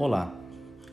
Olá,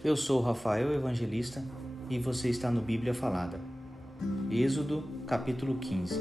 eu sou Rafael Evangelista e você está no Bíblia Falada. Êxodo, capítulo 15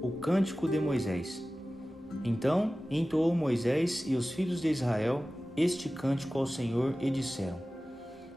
O Cântico de Moisés. Então entoou Moisés e os filhos de Israel este cântico ao Senhor e disseram: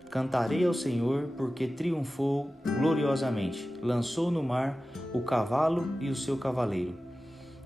Cantarei ao Senhor porque triunfou gloriosamente, lançou no mar o cavalo e o seu cavaleiro.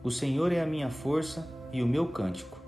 O Senhor é a minha força e o meu cântico.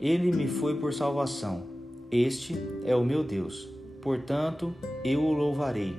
Ele me foi por salvação. Este é o meu Deus. Portanto, eu o louvarei.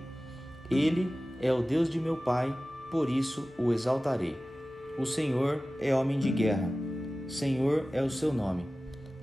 Ele é o Deus de meu Pai, por isso o exaltarei. O Senhor é homem de guerra. Senhor é o seu nome.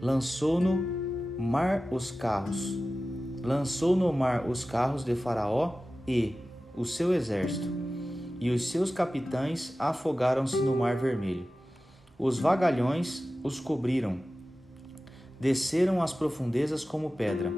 Lançou no mar os carros. Lançou no mar os carros de Faraó e o seu exército. E os seus capitães afogaram-se no mar vermelho. Os vagalhões os cobriram. Desceram às profundezas como pedra.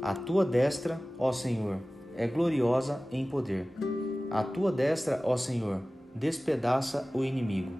A tua destra, ó Senhor, é gloriosa em poder. A tua destra, ó Senhor, despedaça o inimigo.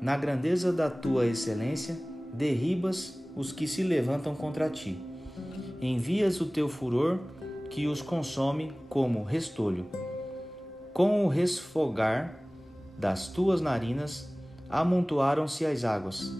Na grandeza da tua excelência, derribas os que se levantam contra ti. Envias o teu furor que os consome como restolho. Com o resfogar das tuas narinas, amontoaram-se as águas,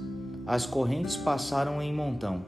as correntes passaram em montão,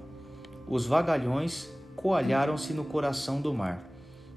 os vagalhões coalharam-se no coração do mar.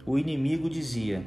O inimigo dizia: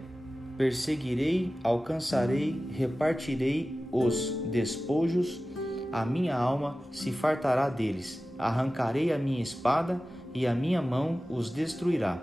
Perseguirei, alcançarei, repartirei os despojos, a minha alma se fartará deles, arrancarei a minha espada e a minha mão os destruirá.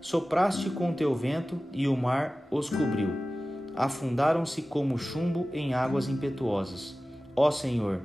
Sopraste com teu vento e o mar os cobriu afundaram-se como chumbo em águas impetuosas. Ó Senhor,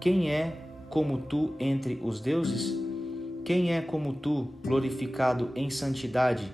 quem é como tu entre os deuses? Quem é como tu, glorificado em santidade,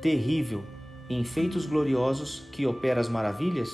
terrível, em feitos gloriosos, que operas maravilhas?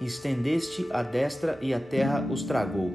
Estendeste a destra e a terra os tragou.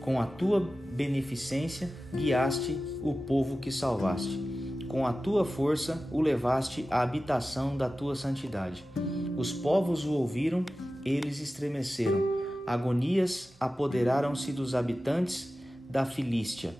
Com a tua beneficência guiaste o povo que salvaste com a tua força o levaste à habitação da tua santidade. Os povos o ouviram, eles estremeceram. Agonias apoderaram-se dos habitantes da Filístia.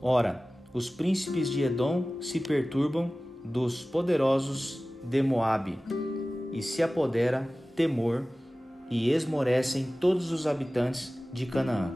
Ora, os príncipes de Edom se perturbam dos poderosos de Moabe, e se apodera temor e esmorecem todos os habitantes de Canaã.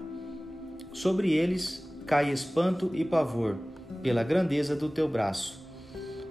Sobre eles cai espanto e pavor pela grandeza do teu braço.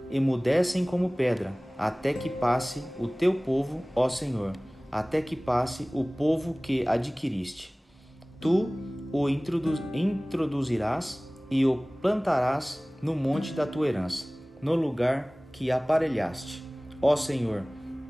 Emudecem como pedra, até que passe o teu povo, ó Senhor, até que passe o povo que adquiriste. Tu o introduzirás e o plantarás no monte da tua herança, no lugar que aparelhaste. Ó Senhor,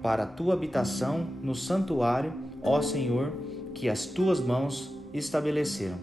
para a tua habitação no santuário, ó Senhor, que as tuas mãos estabeleceram.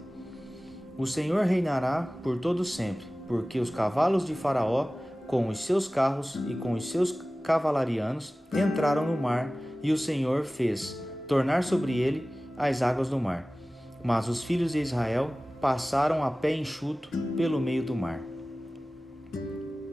O Senhor reinará por todo sempre porque os cavalos de Faraó, com os seus carros e com os seus cavalarianos, entraram no mar, e o Senhor fez tornar sobre ele as águas do mar. Mas os filhos de Israel passaram a pé enxuto pelo meio do mar.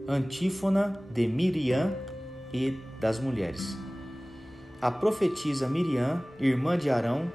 Antífona de Miriam e das mulheres. A profetisa Miriam, irmã de Arão,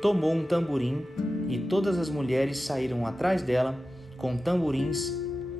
tomou um tamborim e todas as mulheres saíram atrás dela com tamborins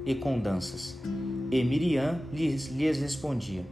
e com danças. E Miriam lhes, lhes respondia: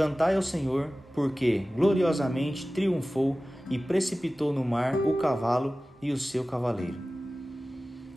Cantai ao Senhor, porque gloriosamente triunfou e precipitou no mar o cavalo e o seu cavaleiro.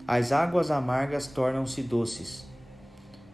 As águas amargas tornam-se doces.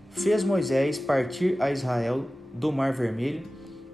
Fez Moisés partir a Israel do Mar Vermelho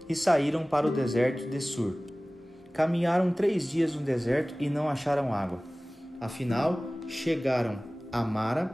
e saíram para o deserto de Sur. Caminharam três dias no deserto e não acharam água. Afinal, chegaram a Mara,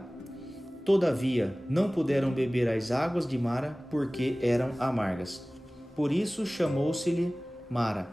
Todavia, não puderam beber as águas de Mara, porque eram amargas. Por isso chamou-se-lhe Mara.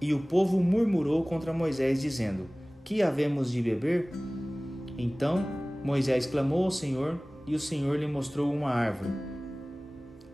E o povo murmurou contra Moisés, dizendo: Que havemos de beber? Então Moisés clamou ao Senhor, e o Senhor lhe mostrou uma árvore.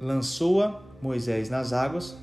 Lançou-a Moisés nas águas,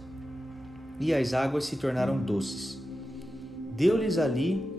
e as águas se tornaram doces. Deu-lhes ali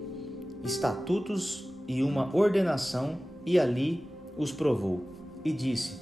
estatutos e uma ordenação, e ali os provou e disse: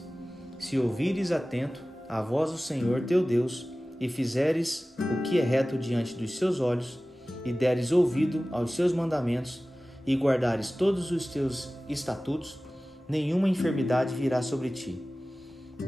Se ouvires atento a voz do Senhor teu Deus e fizeres o que é reto diante dos seus olhos e deres ouvido aos seus mandamentos e guardares todos os teus estatutos, nenhuma enfermidade virá sobre ti.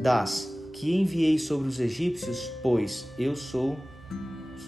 Das que enviei sobre os egípcios, pois eu sou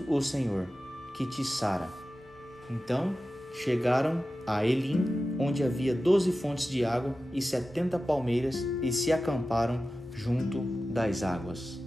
o Senhor, que te sara. Então chegaram a Elim, onde havia doze fontes de água e setenta palmeiras, e se acamparam junto das águas.